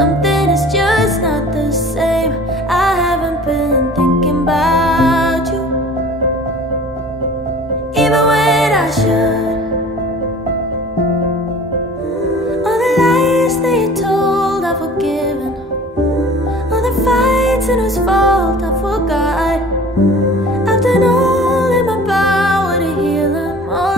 Something is just not the same. I haven't been thinking about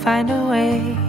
find a way.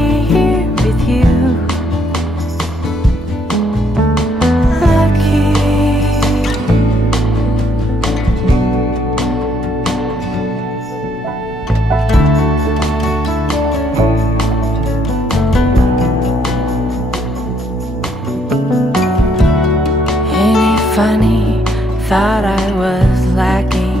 thought I was lacking.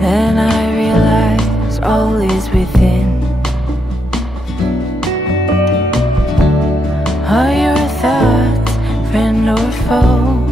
Then I realized all is within. Are your thoughts friend or foe?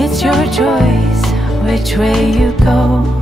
It's your choice which way you go.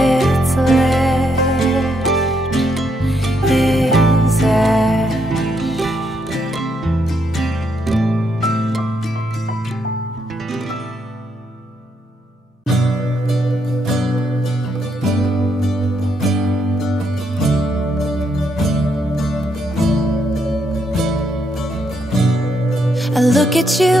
you,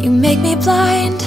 you make me blind.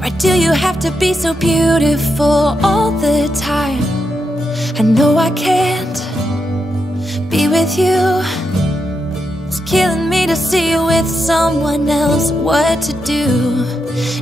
Why do you have to be so beautiful all the time? I know I can't be with you. It's killing me to see you with someone else. What to do?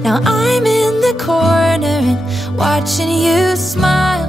Now I'm in the corner and watching you smile,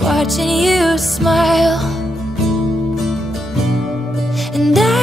watching you smile.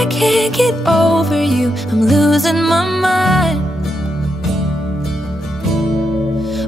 I can't get over you. I'm losing my mind.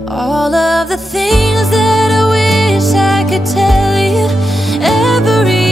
All of the things that I wish I could tell you. Every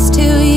close to you.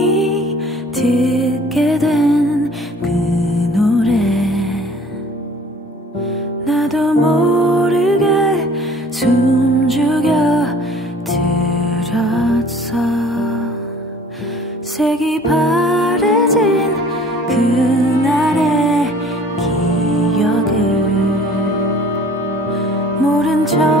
chose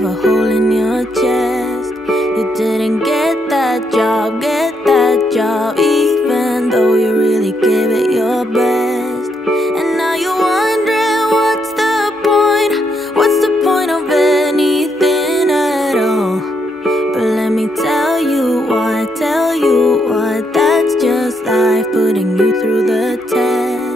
leave a hole in your chest. You didn't get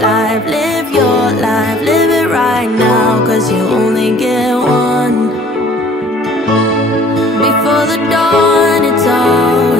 life, live your life, live it right now, cause you only get one. Before the dawn, it's all.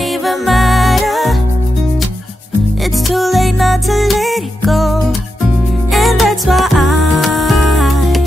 that's why I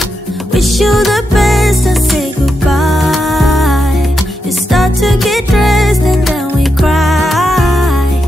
wish you the best and say goodbye. You start to get dressed and then we cry.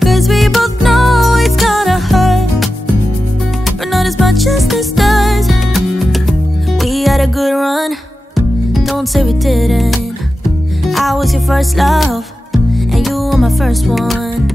Cause we both know it's gonna hurt, but not as much as this does. We had a good run, don't say we didn't. I was your first love, and you were my first one.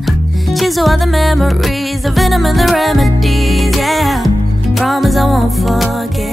She's all the memories, the venom and the remedies, yeah. Promise I won't forget.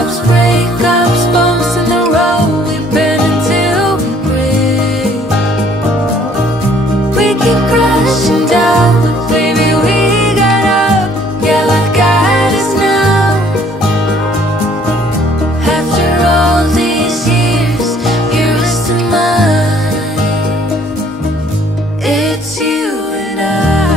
Ups,